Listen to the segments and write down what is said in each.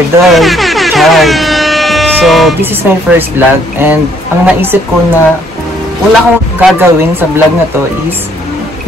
your doll. Char. So, this is my first vlog and ang naisip ko na una kong gagawin sa vlog na to is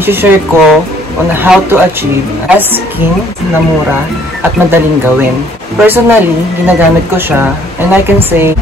i-share ko on how to achieve a skin na mura at madaling gawin. Personally, ginagamit ko siya and I can say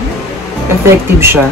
effective siya.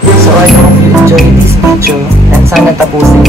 So I hope you enjoy this video and sana tapusin.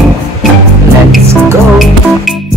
Let's go!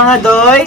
Mga doy?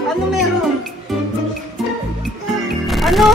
Ano meron? Ano?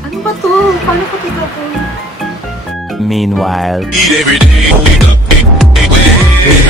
Ano ba to? Paano ko tignan to? Meanwhile, Eat every day. Wake up, big, big, big.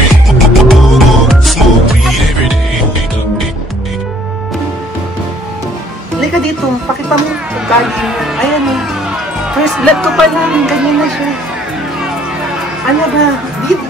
Smoke Halika dito, pakita mo yung kagi mo. Ayan o. First blood ko pa lang, ganyan na siya. Ano ba? Dito.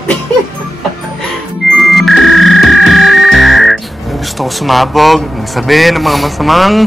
Gusto ko sumabog, magsabi ng mga masamang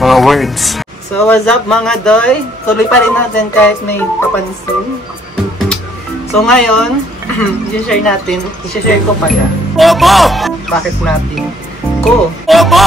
mga words. So, what's up mga doy? Tuloy pa rin natin kahit may papansin. So, ngayon, i-share natin, i-share ko pala. Opo! Bakit natin? Ko. Opo!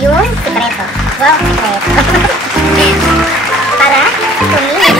Yung sikreto. Wow, sikreto. Para tumilis.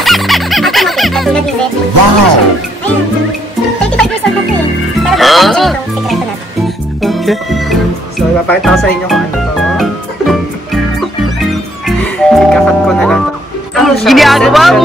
Automatic, katulad ni Zeddy. Wow! Ayun. 35 years old na to eh. Pero huh? sikreto natin? Okay. So, ipapakita ko sa inyo kung ano to. Ikakat ko na lang to. Ano siya? Ginagawa mo?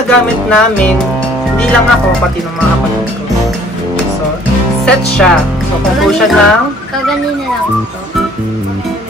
Ginagamit namin. Hindi lang ako, pati ng mga kapatid ko. So, set siya. So, kukuha siya ng... Kaganin na lang ito.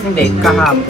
Hindi, kahapon.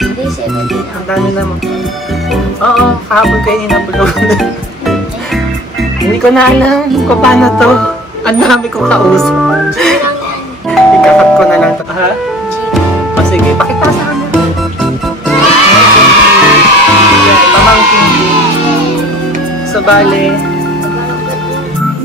Hindi, 17 Ang dami naman. Oo, kahapon kayo inupload. Hindi ko na alam kung paano to. Ang dami kong kausap. So, bale,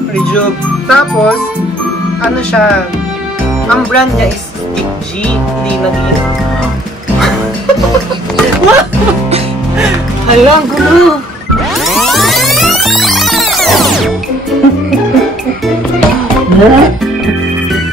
rejuve. Tapos, ano siya, ang brand niya is Stick G. Hindi naging... Hala, ang gulo.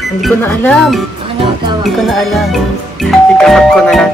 Hindi ko na alam. Hindi ko na alam. Ikakat ko na lang.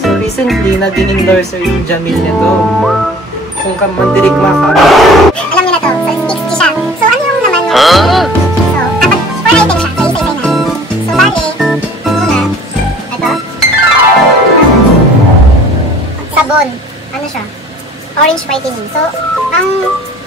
So recently, naging endorser yung Jamil nito. Ka mandirigma ka. Alam niyo na to. So, 60 siya. So, ano yung naman no? So, apat, 4 item siya. So, isa-isa na. So, bali, una, ito. Sabon. Ano siya? Orange whitening. So, ang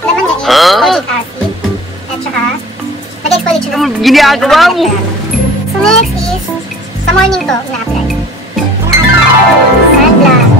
laman niya is folic acid. At saka, nag-exfoliate siya ng Ginagawa mo! So, next is, sa morning to, ina-apply. Sunglass.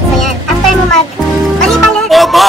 So, yan. After mo mag... Mali pala! Opo!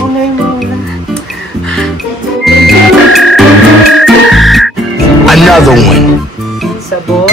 Unay muna. Another one. Sabon.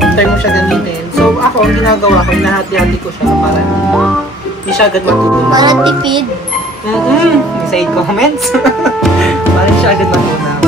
After mo siya gamitin. So ako, ang ginagawa ko, hinahati-hati ko siya para hindi siya agad matutunan. Parang tipid. Mm-mm. Side comments. para hindi siya agad matutunan.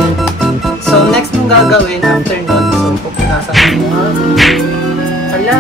So next mong gagawin after nun, so pupunasan mo. Hala,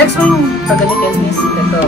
Next mong gagamitin is ito.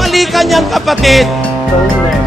Mali ka niyang kapatid. toner.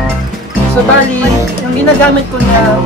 So, bali, yung ginagamit ko na,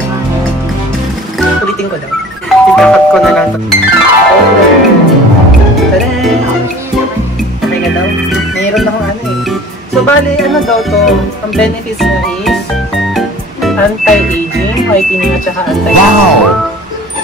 ulitin ko daw. Ikakat ko na lang ito. Toner. Tada! Okay na daw. Mayroon akong ano eh. So, bali, ano daw to, ang benefits niya is anti-aging, whitening at saka anti-aging.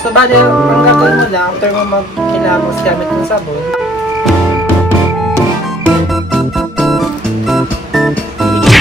So, bali, ang gagawin mo lang, after mo mag hinamos gamit ng sabon.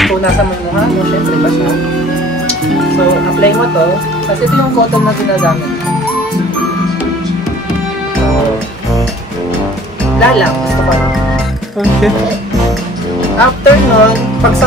Punasan mo yung mo, syempre ba siya? So, apply mo to. Kasi ito yung cotton na ginagamit. Lalang, gusto ko lang. Okay. After nun, pag sa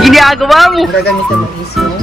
Ginagawa mo! gagamitin mo is yung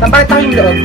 Napakita ko yung loob.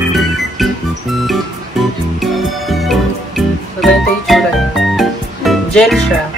Gel siya.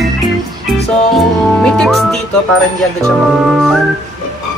So, may tips dito para hindi agad siya maubos.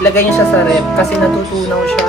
Lagay niyo siya sa rep kasi natutunaw siya.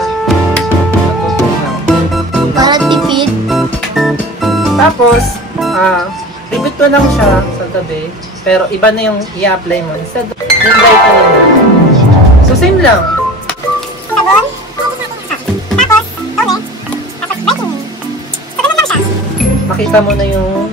Natutunaw. Para tipid. Tapos, ah, repeat mo lang siya sa gabi. Pero iba na yung i-apply mo. Instead, yung brightening mo. So, same lang. Sabon. Tapos, tone. Tapos, brightening. So, ganun lang siya. makita mo na yung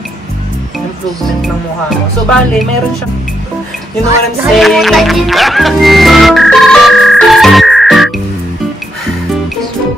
improvement ng mukha mo. So, bale, meron siyang, you know what I'm saying?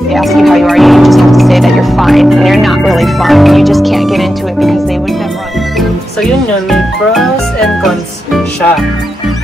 They ask you how you are, you just have to say that you're fine. And you're not really fine. You just can't get into it because they would never understand. So, yun yun, may pros and cons siya.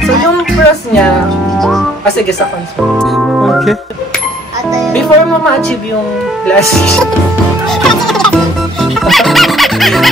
So, yung pros niya, ah, sige, sa cons mo. Okay. Before mo ma-achieve yung lashes,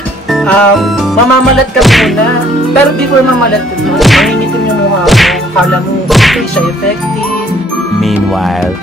um, mamamalat ka muna. Pero before mamalat ka mo, mangingitim yung mukha mo. Akala mo, hindi siya effective. Meanwhile.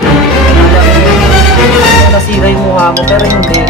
nasira yung mukha mo, pero hindi.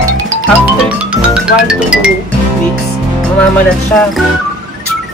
After 1 to 2 weeks, mamamalat siya.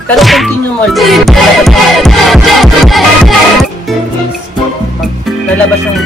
Pero continue mo lalabas yung...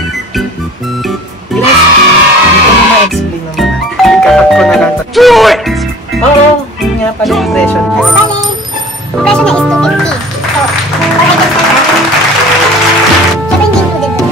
Yes, hindi ko na ma-explain naman. Kakat ko na lang. Do it! Oo, nga pala yung impression. So, bale, presyo niya is 250. So, for item sa Siyempre, hindi included yung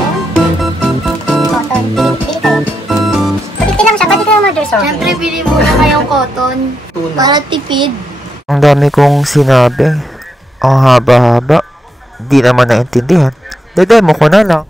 cotton. Bili, bili kayo. So, 50 lang siya. Kayo order sa akin. Siyempre, bili muna kayong cotton Tuna. para tipid. Ang dami kong sinabi. Ang haba-haba. Di naman naintindihan. Dademo ko na lang.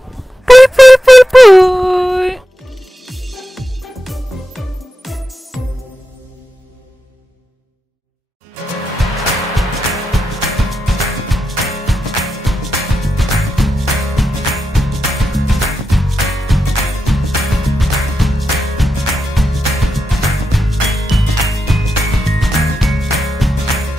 Puy, puy, puy, puy!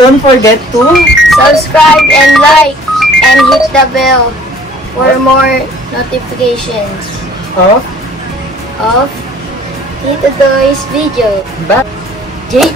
Don't forget to Subscribe and like and hit the bell for more notifications off, of Tito Doy's video. Jake!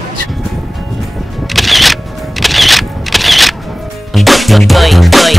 Toy, toy,